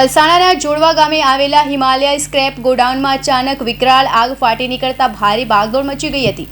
પલસાણાના જોડવા ગામે આવેલા હિમાલય સ્ક્રેપ ગોડાઉનમાં અચાનક વિકરાળ આગ ફાટી નીકળતા ભારે ભાગદોડ મચી ગઈ હતી.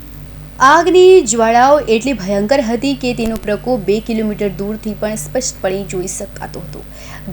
આગની જ્વાળાઓ એટલી ભયંકર હતી કે તેનો પ્રકોપ બે કિલોમીટર દૂરથી પણ સ્પષ્ટપણે જોઈ શકાતો હતો.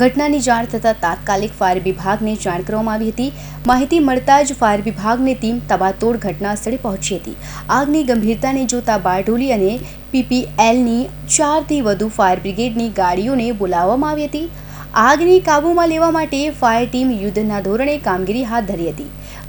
ઘટનાની જાણ થતાં તાત્કાલિક ફાયર વિભાગને જાણ કરવામાં આવી હતી. માહિતી મળતા જ ફાયર વિભાગની ટીમ તબાતોડ ઘટનાસ્થળે પહોંચી હતી. આગની ગંભીરતાને જોતા બારડોલી અને પીપીએલની ચારથી વધુ ફાયર બ્રિગેડની ગાડીઓને બોલાવવામાં આવી હતી. આગને કાબૂમાં લેવા માટે ફાયર ટીમ યુદ્ધના ધોરણે કામગીરી હાથ ધરી હતી.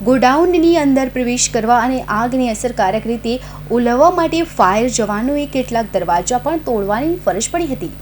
ગોડાઉનની અંદર પ્રવેશ કરવા અને આગને અસરકારક રીતે ઓલવવા માટે ફાયર જવાનોએ કેટલાક દરવાજા પણ તોડવાની ફરજ પડી હતી.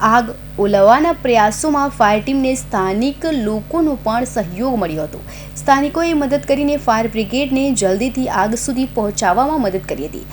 આગ ઓલવવાના પ્રયાસોમાં ફાયર ટીમને સ્થાનિક લોકોનો પણ સહયોગ મળ્યો હતો. સ્થાનિકોએ મદદ કરીને ફાયર બ્રિગેડને જલ્દીથી આગ સુધી પહોંચાડવામાં મદદ કરી હતી.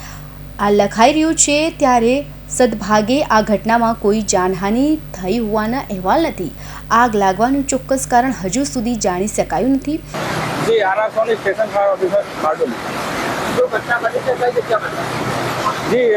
આ લખાઈ રહ્યું છે, ત્યારે સદભાગે આ ઘટનામાં કોઈ જાનહાનિ થઈ હોવાના અહેવાલ નથી. આગ લાગવાનું ચોક્કસ કારણ હજુ સુધી જાણી શકાયું નથી. જી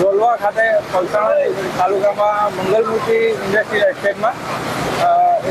ઝોલવા ખાતે પલસાણા તાલુકામાં મંગલમૂર્તિ ઇન્ડસ્ટ્રીયલ એસ્ટેટમાં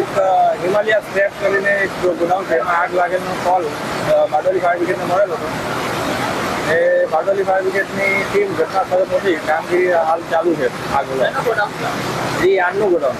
એક હિમાલયા સ્ટેપ કરીને એક ગોડાઉન છે. એમાં આગ લાગેલો કોલ બારડોલી ફાયર બ્રિગેડને મળેલો હતો. બારડોલી ફાયર બ્રિગેડની ટીમ ઘટના સ્થળે પહોંચી કામગીરી હાલ ચાલુ છે આગ જી આનનું ગોડાઉન.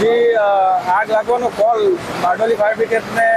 જી આગ લાગવાનો કોલ બારડોલી ફાયર બ્રિગેડને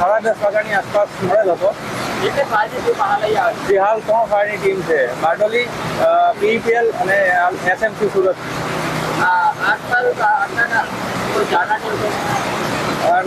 સાડા દસ વાગ્યાની આસપાસ મળેલ હતો. જે હાલ ત્રણ ફાયરની ટીમ છે. બારડોલી પીઈપીએલ અને એસએમસી સુરત.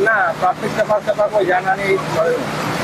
ના પ્રાથમિક તપાસ તપાસ કોઈ જાનહાની નથી.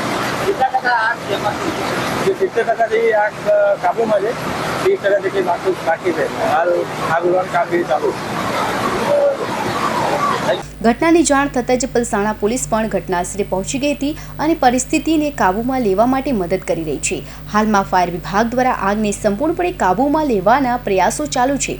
ઘટનાની જાણ થતાં જ પલસાણા પોલીસ પણ ઘટનાસ્થળે પહોંચી ગઈ હતી અને પરિસ્થિતિને કાબૂમાં લેવા માટે મદદ કરી રહી છે. હાલમાં ફાયર વિભાગ દ્વારા આગને સંપૂર્ણપણે કાબૂમાં લેવાના પ્રયાસો ચાલુ છે.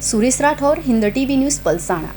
Suresh Rathore Hind TV news, Palsana.